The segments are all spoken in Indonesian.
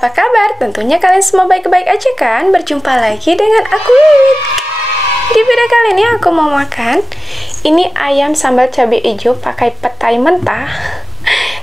apa kabar? Tentunya kalian semua baik-baik aja kan? Berjumpa lagi dengan aku Wiwit. Di video kali ini aku mau makan ini ayam sambal cabai hijau pakai petai mentah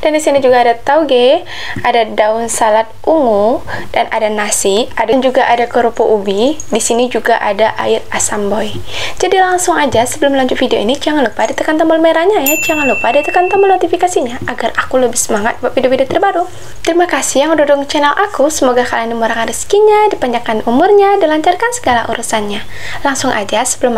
dan di sini juga ada tauge, ada daun salad ungu, dan ada nasi, ada juga ada kerupuk ubi. Di sini juga ada air asam boy. Jadi langsung aja sebelum lanjut video ini jangan lupa ditekan tombol merahnya ya. Jangan lupa ditekan tombol notifikasinya agar aku lebih semangat buat video-video terbaru. Terima kasih yang udah dukung channel aku. Semoga kalian dimurahkan rezekinya, dipanjangkan umurnya, dilancarkan segala urusannya. Langsung aja sebelum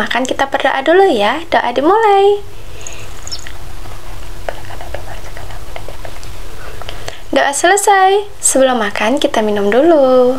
makan kita berdoa dulu ya. Doa dimulai. Doa selesai. Sebelum makan, kita minum dulu.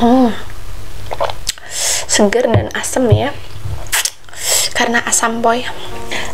Hmm. Seger dan asam ya. Karena asam boy.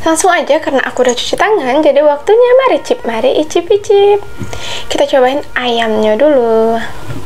Langsung aja karena aku udah cuci tangan, jadi waktunya mari cip, mari icip-icip. Kita cobain ayamnya dulu.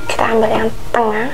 Kita ambil yang tengah.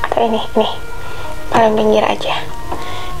Atau ini, ini paling pinggir aja.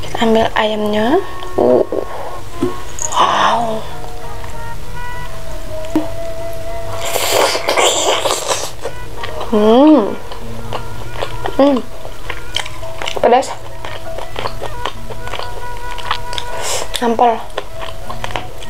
Kita ambil ayamnya. Uh. wow. Hmm. Hmm. Pedas. Nampol.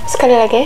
Sekali lagi.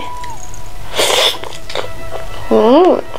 Hmm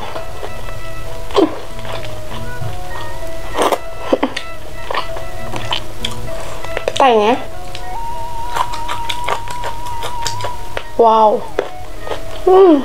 ya. Wow. Hmm.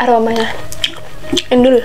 Aromanya. Endul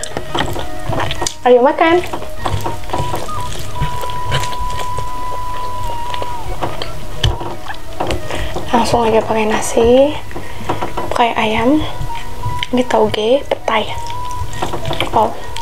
ayo makan? Langsung aja pakai nasi pakai ayam. Ini tauge petai. Wow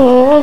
Hmm.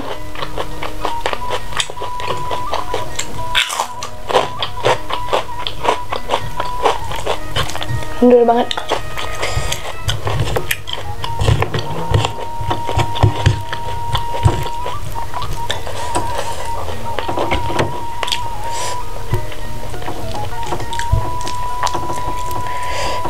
Banget.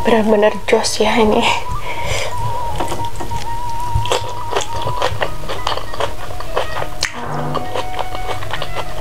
Benar-benar jos ya ini.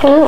Luar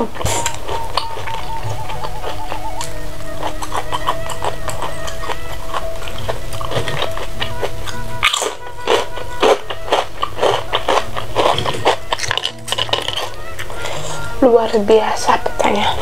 biasa petanya.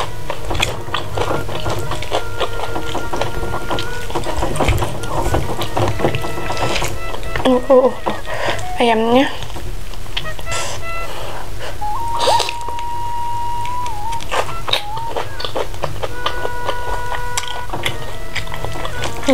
Uh, uh, uh. ayamnya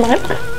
banget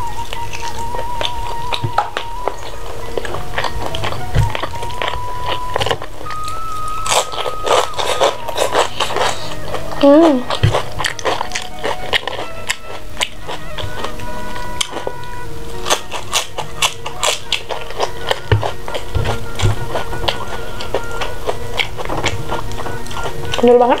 bener banget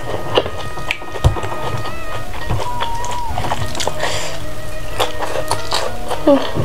hmm.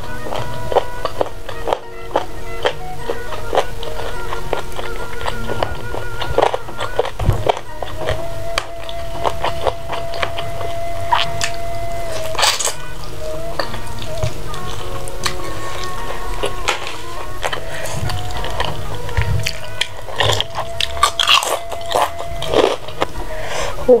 Ủa.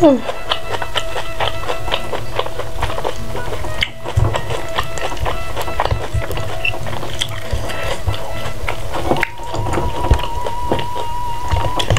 Ừ.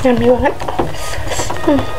Ngon Yummy, right? Ừ.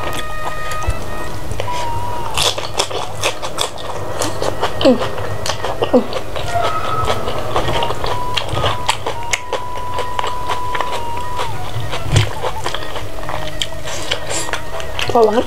Wow banget.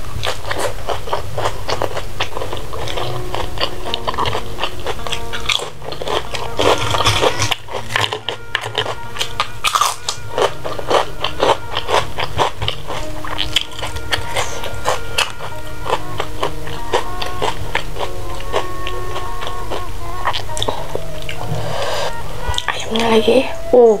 Lagi uh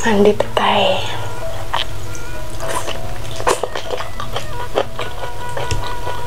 mandi petai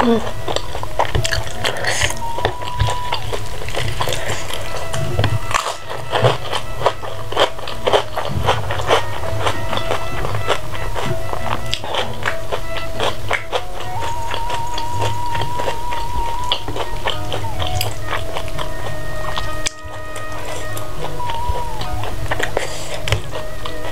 hmm. Hmm.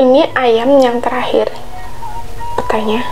Ini ayam yang terakhir. Petanya.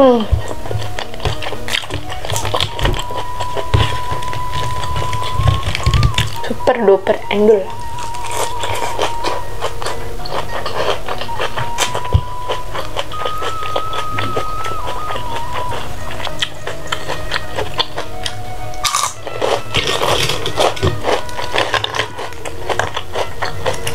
Hmm. Super duper endul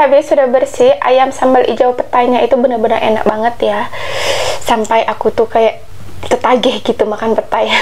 habis sudah bersih ayam sambal hijau petainya itu benar-benar enak banget ya. Sampai aku tuh kayak tertagih gitu makan petai.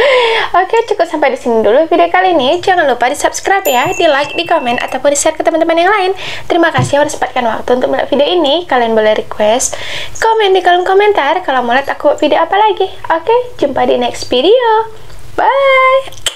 Oke cukup sampai di sini dulu video kali ini. Jangan lupa di subscribe ya di like di komen ataupun di share ke teman-teman yang lain. Terima kasih sudah sempatkan waktu untuk melihat video ini. Kalian boleh request komen di kolom komentar. Kalau mau lihat aku video apa lagi. Oke jumpa di next video. Bye